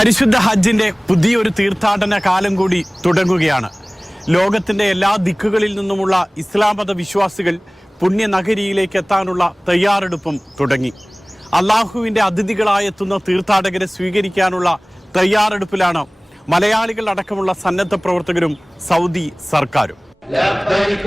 പരിശുദ്ധ ഹജ്ജിന്റെ പുതിയൊരു തീർത്ഥാടന കാലം കൂടി തുടങ്ങുകയാണ്. ലോകത്തിന്റെ എല്ലാ ദിക്കുകളിൽ നിന്നുമുള്ള ഇസ്ലാം മത വിശ്വാസികൾ പുണ്യ നഗരിയിലേക്ക് എത്താനുള്ള തയ്യാറെടുപ്പും തുടങ്ങി. അള്ളാഹുവിന്റെ അതിഥികളായെത്തുന്ന തീർത്ഥാടകരെ സ്വീകരിക്കാനുള്ള തയ്യാറെടുപ്പിലാണ് മലയാളികൾ അടക്കമുള്ള സന്നദ്ധ പ്രവർത്തകരും സൗദി സർക്കാരും. ലബ്ബൈക്.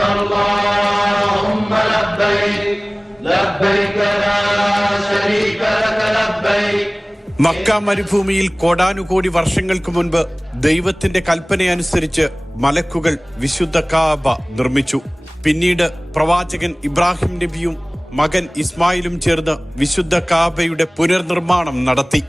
മക്ക മരുഭൂമിയിൽ കോടാനുകോടി വർഷങ്ങൾക്ക് മുൻപ് ദൈവത്തിന്റെ കൽപ്പനയനുസരിച്ച് മലക്കുകൾ വിശുദ്ധ കാബ നിർമ്മിച്ചു. പിന്നീട് പ്രവാചകൻ ഇബ്രാഹിം നബിയും മകൻ ഇസ്മായിലും ചേർന്ന് വിശുദ്ധ കാബയുടെ പുനർനിർമ്മാണം നടത്തി.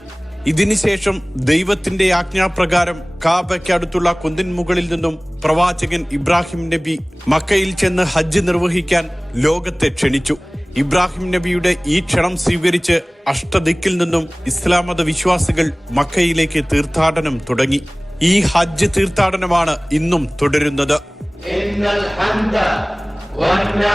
ഇതിനുശേഷം ദൈവത്തിന്റെ ആജ്ഞാപ്രകാരം കാബയ്ക്കടുത്തുള്ള കുന്തിൻ മുകളിൽ നിന്നും പ്രവാചകൻ ഇബ്രാഹിം നബി മക്കയിൽ ചെന്ന് ഹജ്ജ് നിർവഹിക്കാൻ ലോകത്തെ ക്ഷണിച്ചു. ഇബ്രാഹിം നബിയുടെ ഈ ക്ഷണം സ്വീകരിച്ച് അഷ്ടദിക്കിൽ നിന്നും ഇസ്ലാം മത വിശ്വാസികൾ മക്കയിലേക്ക് തീർത്ഥാടനം തുടങ്ങി. ഈ ഹജ്ജ് തീർത്ഥാടനമാണ് ഇന്നും തുടരുന്നത്.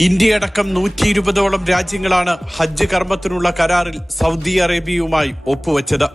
ഇന്ത്യയടക്കം നൂറ്റി ഇരുപതോളം രാജ്യങ്ങളാണ് ഹജ്ജ് കർമ്മത്തിനുള്ള കരാറിൽ സൗദി അറേബ്യയുമായി ഒപ്പുവച്ചത്.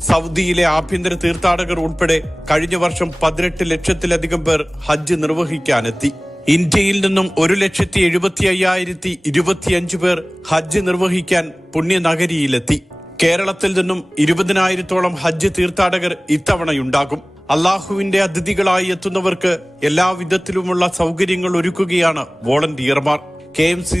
സൗദിയിലെ ആഭ്യന്തര തീർത്ഥാടകർ ഉൾപ്പെടെ കഴിഞ്ഞ വർഷം പതിനെട്ട് ലക്ഷത്തിലധികം പേർ ഹജ്ജ് നിർവഹിക്കാനെത്തി. ഇന്ത്യയിൽ നിന്നും ഒരു ലക്ഷത്തി എഴുപത്തി അയ്യായിരത്തി ഇരുപത്തിയഞ്ച് പേർ ഹജ്ജ് നിർവഹിക്കാൻ പുണ്യനഗരിയിലെത്തി. കേരളത്തിൽ നിന്നും ഇരുപതിനായിരത്തോളം ഹജ്ജ് തീർത്ഥാടകർ ഇത്തവണയുണ്ടാകും. അള്ളാഹുവിന്റെ അതിഥികളായി എത്തുന്നവർക്ക് എല്ലാ വിധത്തിലുമുള്ള സൗകര്യങ്ങൾ ഒരുക്കുകയാണ് വോളണ്ടിയർമാർ. കെ എം സി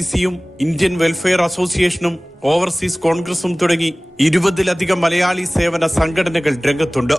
സിയും ഇന്ത്യൻ വെൽഫെയർ അസോസിയേഷനും ഓവർസീസ് കോൺഗ്രസും തുടങ്ങി ഇരുപതിലധികം മലയാളി സേവന സംഘടനകൾ രംഗത്തുണ്ട്.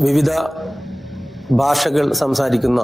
വിവിധ ഭാഷകൾ സംസാരിക്കുന്ന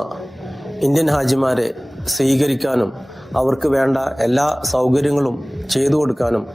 ഇന്ത്യൻ ഹാജിമാരെ സ്വീകരിക്കാനും അവർക്ക് വേണ്ട എല്ലാ സൗകര്യങ്ങളും ചെയ്തു കൊടുക്കാനും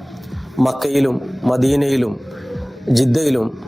മക്കയിലും മദീനയിലും ജിദ്ദയിലും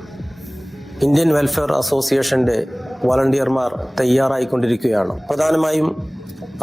ഇന്ത്യൻ വെൽഫെയർ അസോസിയേഷന്റെ വളണ്ടിയർമാർ തയ്യാറായിക്കൊണ്ടിരിക്കുകയാണ്. പ്രധാനമായും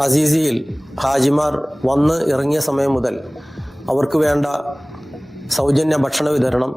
അസീസിയിൽ ഹാജിമാർ വന്ന് ഇറങ്ങിയ സമയം മുതൽ അവർക്ക് വേണ്ട സൗജന്യ ഭക്ഷണ വിതരണം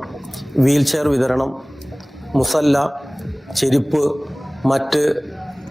വീൽ ചെയർ വിതരണം മുസല്ല ചെരുപ്പ് മറ്റ്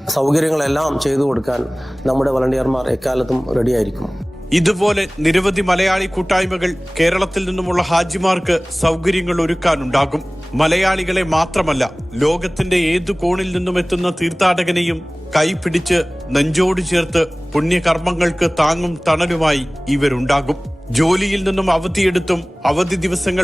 സൗകര്യങ്ങളെല്ലാം ചെയ്തു കൊടുക്കാൻ നമ്മുടെ വളണ്ടിയർമാർ എക്കാലത്തും റെഡിയായിരിക്കും ഇതുപോലെ നിരവധി മലയാളി കൂട്ടായ്മകൾ കേരളത്തിൽ നിന്നുമുള്ള ഹാജിമാർക്ക് സൗകര്യങ്ങൾ ഒരുക്കാനുണ്ടാകും. മലയാളികളെ മാത്രമല്ല ലോകത്തിന്റെ ഏതു കോണിൽ നിന്നും എത്തുന്ന തീർത്ഥാടകനെയും കൈപിടിച്ച് നെഞ്ചോട് ചേർത്ത് പുണ്യകർമ്മങ്ങൾക്ക് താങ്ങും തണലുമായി ഇവരുണ്ടാകും. ജോലിയിൽ നിന്നും അവധിയെടുത്തും അവധി ദിവസങ്ങൾ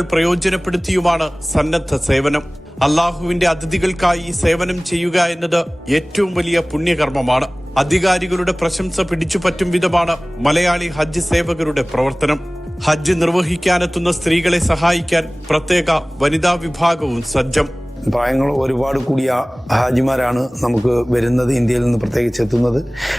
പ്രയോജനപ്പെടുത്തിയുമാണ് സന്നദ്ധ സേവനം. അള്ളാഹുവിന്റെ അതിഥികൾക്കായി സേവനം ചെയ്യുക എന്നത് ഏറ്റവും വലിയ പുണ്യകർമ്മമാണ്. അധികാരികളുടെ പ്രശംസ പിടിച്ചു പറ്റും വിധമാണ് മലയാളി ഹജ്ജ് സേവകരുടെ പ്രവർത്തനം. ഹജ്ജ് നിർവഹിക്കാനെത്തുന്ന സ്ത്രീകളെ സഹായിക്കാൻ പ്രത്യേക വനിതാ വിഭാഗവും സജ്ജം. പ്രായങ്ങൾ ഒരുപാട് കൂടിയ ഹാജിമാരാണ് നമുക്ക് വരുന്നത് ഇന്ത്യയിൽ നിന്ന് പ്രത്യേകിച്ച് എത്തുന്നത്.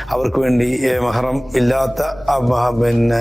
അവർക്ക് വേണ്ടി മഹറം ഇല്ലാത്ത പിന്നെ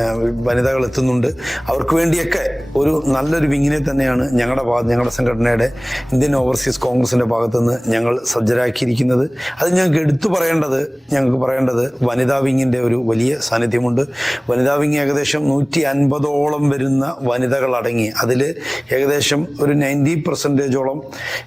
വനിതകൾ എത്തുന്നുണ്ട്. അവർക്ക് വേണ്ടിയൊക്കെ ഒരു നല്ലൊരു വിങ്ങിനെ തന്നെയാണ് ഞങ്ങളുടെ ഭാഗത്ത് ഞങ്ങളുടെ സംഘടനയുടെ ഇന്ത്യൻ ഓവർസീസ് കോൺഗ്രസിന്റെ ഭാഗത്തു നിന്ന് ഞങ്ങൾ സജ്ജരാക്കിയിരിക്കുന്നത്. അത് ഞങ്ങൾക്ക് എടുത്തു പറയേണ്ടത് ഞങ്ങൾക്ക് പറയേണ്ടത് വനിതാ വിങ്ങിന്റെ ഒരു വലിയ സാന്നിധ്യമുണ്ട്. വനിതാ വിങ് ഏകദേശം നൂറ്റി അൻപതോളം വരുന്ന വനിതകൾ അടങ്ങി അതിൽ ഏകദേശം ഒരു നയന്റി പെർസെന്റേജോളം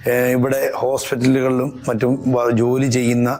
ഇവിടെ ഹോസ്പിറ്റലുകളിലും മറ്റും ജോലി ചെയ്യുന്ന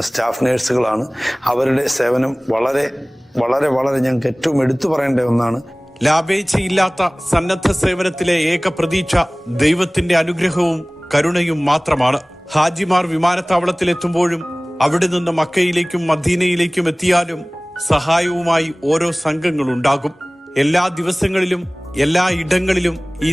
സ്റ്റാഫ് നേഴ്സുകളാണ്. അവരുടെ സേവനം വളരെ വളരെ വളരെ ഞങ്ങൾക്ക് ഏറ്റവും എടുത്തു പറയേണ്ട ഒന്നാണ്. ലാഭേച്ഛയില്ലാത്ത സന്നദ്ധ സേവനത്തിലെ ഏക പ്രതീക്ഷ ദൈവത്തിന്റെ അനുഗ്രഹവും കരുണയും മാത്രമാണ്. ഹാജിമാർ വിമാനത്താവളത്തിലെത്തുമ്പോഴും അവിടെ നിന്ന് മക്കയിലേക്കും മദീനയിലേക്കും എത്തിയാലും സഹായവുമായി ഓരോ സംഘങ്ങളുണ്ടാകും. എല്ലാ ദിവസങ്ങളിലും എല്ലാ ഇടങ്ങളിലും ഈ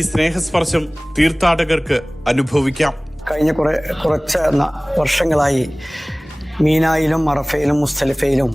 സ്നേഹസ്പർശം തീർത്ഥാടകർക്ക് അനുഭവിക്കാം. കഴിഞ്ഞ കുറെ കുറച്ച് വർഷങ്ങളായി മീനായിലും മറഫയിലും മുസ്തലിഫയിലും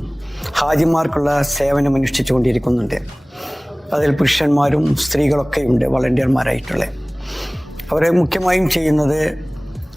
ഹാജിമാർക്കുള്ള സേവനം അനുഷ്ഠിച്ചു കൊണ്ടിരിക്കുന്നുണ്ട് അതിൽ പുരുഷന്മാരും സ്ത്രീകളൊക്കെയുണ്ട് വളണ്ടിയർമാരായിട്ടുള്ള. അവരെ മുഖ്യമായും ചെയ്യുന്നത്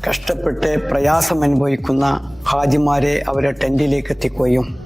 കഷ്ടപ്പെട്ട് പ്രയാസം അനുഭവിക്കുന്ന ഹാജിമാരെ അവരെ ടെന്റിലേക്ക് എത്തിക്കുകയും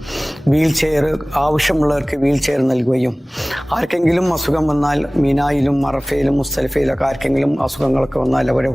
വീൽ ചെയർ ആവശ്യമുള്ളവർക്ക് വീൽ ചെയർ നൽകുകയും ആർക്കെങ്കിലും അസുഖം വന്നാൽ മീനായിലും മറഫയിലും മുസ്തലഫയിലൊക്കെ ആർക്കെങ്കിലും അസുഖങ്ങളൊക്കെ വന്നാൽ അവരെ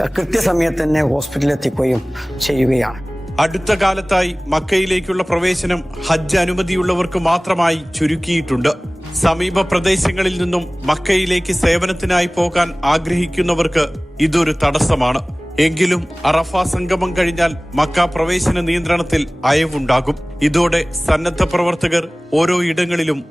കൃത്യസമയത്ത് തന്നെ ഹോസ്പിറ്റലിൽ എത്തിക്കുകയും ചെയ്യുകയാണ്. അടുത്ത കാലത്തായി മക്കയിലേക്കുള്ള പ്രവേശനം ഹജ്ജ് അനുമതിയുള്ളവർക്ക് മാത്രമായി ചുരുക്കിയിട്ടുണ്ട്. സമീപ പ്രദേശങ്ങളിൽ നിന്നും മക്കയിലേക്ക് സേവനത്തിനായി പോകാൻ ആഗ്രഹിക്കുന്നവർക്ക് ഇതൊരു തടസ്സമാണ്. എങ്കിലും അറഫ സംഗമം കഴിഞ്ഞാൽ മക്ക പ്രവേശന നിയന്ത്രണത്തിൽ അയവുണ്ടാകും. ഇതോടെ സന്നദ്ധ പ്രവർത്തകർ ഓരോ ഇടങ്ങളിലും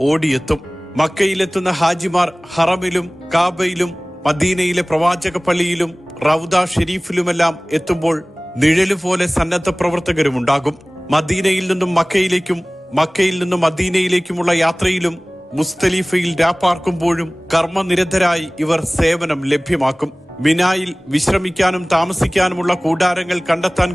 ഓടിയെത്തും. മക്കയിലെത്തുന്ന ഹാജിമാർ ഹറമിലും കാബയിലും മദീനയിലെ പ്രവാചക പള്ളിയിലും റൗദ ഷെരീഫിലുമെല്ലാം എത്തുമ്പോൾ നിഴലുപോലെ സന്നദ്ധ പ്രവർത്തകരും ഉണ്ടാകും മദീനയിൽ നിന്നും മക്കയിലേക്കും മക്കയിൽ നിന്നും മദീനയിലേക്കുമുള്ള യാത്രയിലും മുസ്തലീഫയിൽ രാപ്പാർക്കുമ്പോഴും കർമ്മനിരതരായി ഇവർ സേവനം ലഭ്യമാക്കും. മിനായിൽ വിശ്രമിക്കാനും താമസിക്കാനുമുള്ള കൂടാരങ്ങൾ കണ്ടെത്താൻ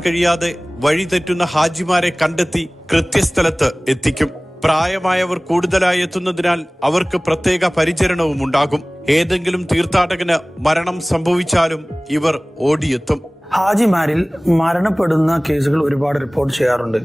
കഴിയാതെ വഴിതെറ്റുന്ന ഹാജിമാരെ കണ്ടെത്തി കൃത്യസ്ഥലത്ത് എത്തിക്കും. പ്രായമായവർ കൂടുതലായി എത്തുന്നതിനാൽ അവർക്ക് പ്രത്യേക പരിചരണവും ഉണ്ടാകും. ഏതെങ്കിലും തീർത്ഥാടകന് മരണം സംഭവിച്ചാലും ഇവർ ഓടിയെത്തും. ഹാജിമാരിൽ മരണപ്പെടുന്ന കേസുകൾ ഒരുപാട് റിപ്പോർട്ട് ചെയ്യാറുണ്ട്.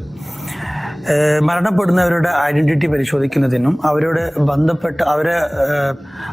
മരണപ്പെടുന്നവരുടെ ഐഡന്റിറ്റി പരിശോധിക്കുന്നതിനും അവരുടെ ബന്ധപ്പെട്ട അവരെ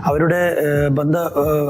അവരുടെ ബന്ധ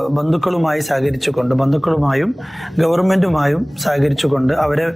ബന്ധുക്കളുമായി സഹകരിച്ചുകൊണ്ട് ബന്ധുക്കളുമായും ഗവൺമെന്റുമായും സഹകരിച്ചുകൊണ്ട് അവരെ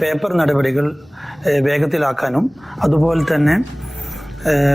പേപ്പർ നടപടികൾ വേഗത്തിലാക്കാനും അതുപോലെ തന്നെ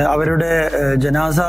അവരുടെ ജനാസ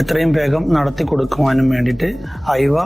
എത്രയും വേഗം നടത്തി കൊടുക്കുവാനും വേണ്ടിയിട്ട് ഐവ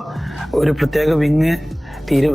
ഒരു പ്രത്യേക വിങ് തീരു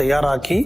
തയ്യാറാക്കി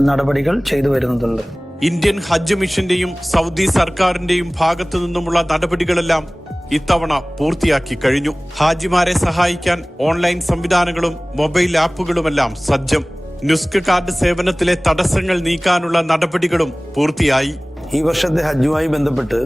നടപടികൾ ചെയ്തു വരുന്നതുണ്ട് ഇന്ത്യൻ ഹജ്ജ് മിഷന്റെയും സൗദി സർക്കാരിന്റെയും ഭാഗത്തു നിന്നുമുള്ള നടപടികളെല്ലാം ഇത്തവണ പൂർത്തിയാക്കി കഴിഞ്ഞു. ഹാജിമാരെ സഹായിക്കാൻ ഓൺലൈൻ സംവിധാനങ്ങളും മൊബൈൽ ആപ്പുകളുമെല്ലാം സജ്ജം. നുസ്ക് കാർഡ് സേവനത്തിലെ തടസ്സങ്ങൾ നീക്കാനുള്ള നടപടികളും പൂർത്തിയായി. ഈ വർഷത്തെ ഹജ്ജുമായി ബന്ധപ്പെട്ട്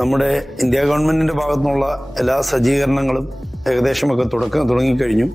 നമ്മുടെ ഇന്ത്യ ഗവൺമെന്റിന്റെ ഭാഗത്തുനിന്നുള്ള എല്ലാ സജ്ജീകരണങ്ങളും ഏകദേശമൊക്കെ തുടക്കം തുടങ്ങിക്കഴിഞ്ഞു.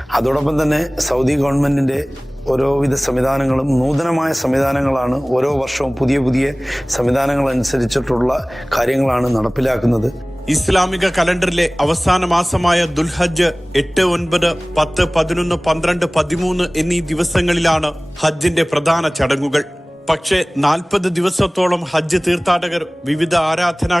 അതോടൊപ്പം തന്നെ സൗദി ഗവൺമെന്റിന്റെ ഓരോവിധ സംവിധാനങ്ങളും നൂതനമായ സംവിധാനങ്ങളാണ് ഓരോ വർഷവും പുതിയ പുതിയ സംവിധാനങ്ങൾ അനുസരിച്ചിട്ടുള്ള കാര്യങ്ങളാണ് നടപ്പിലാക്കുന്നത്. ഇസ്ലാമിക കലണ്ടറിലെ അവസാന മാസമായ ദുൽഹജ്ജ് എട്ട് ഒൻപത് പത്ത് പതിനൊന്ന് പന്ത്രണ്ട് പതിമൂന്ന് എന്നീ ദിവസങ്ങളിലാണ് ഹജ്ജിന്റെ പ്രധാന ചടങ്ങുകൾ. പക്ഷേ നാൽപ്പത് ദിവസത്തോളം ഹജ്ജ് തീർത്ഥാടകർ വിവിധ ആരാധനാ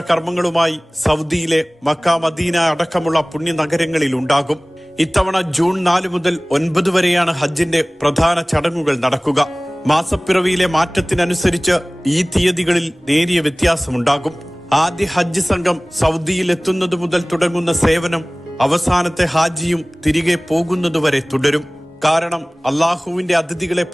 കർമ്മങ്ങളുമായി സൗദിയിലെ മക്ക മദീന അടക്കമുള്ള പുണ്യനഗരങ്ങളിൽ ഉണ്ടാകും ഇത്തവണ ജൂൺ നാല് മുതൽ ഒൻപത് വരെയാണ് ഹജ്ജിന്റെ പ്രധാന ചടങ്ങുകൾ നടക്കുക. മാസപ്പിറവിയിലെ മാറ്റത്തിനനുസരിച്ച് ഈ തീയതികളിൽ നേരിയ വ്യത്യാസമുണ്ടാകും. ആദ്യ ഹജ്ജ് സംഘം സൗദിയിൽ എത്തുന്നത് മുതൽ തുടങ്ങുന്ന സേവനം അവസാനത്തെ ഹാജിയും തിരികെ പോകുന്നതുവരെ തുടരും. കാരണം അള്ളാഹുവിന്റെ അതിഥികളെ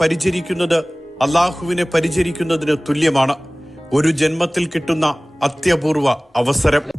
പരിചരിക്കുന്നത് അള്ളാഹുവിനെ പരിചരിക്കുന്നതിന് തുല്യമാണ്. ഒരു ജന്മത്തിൽ കിട്ടുന്ന അത്യപൂർവ അവസരം.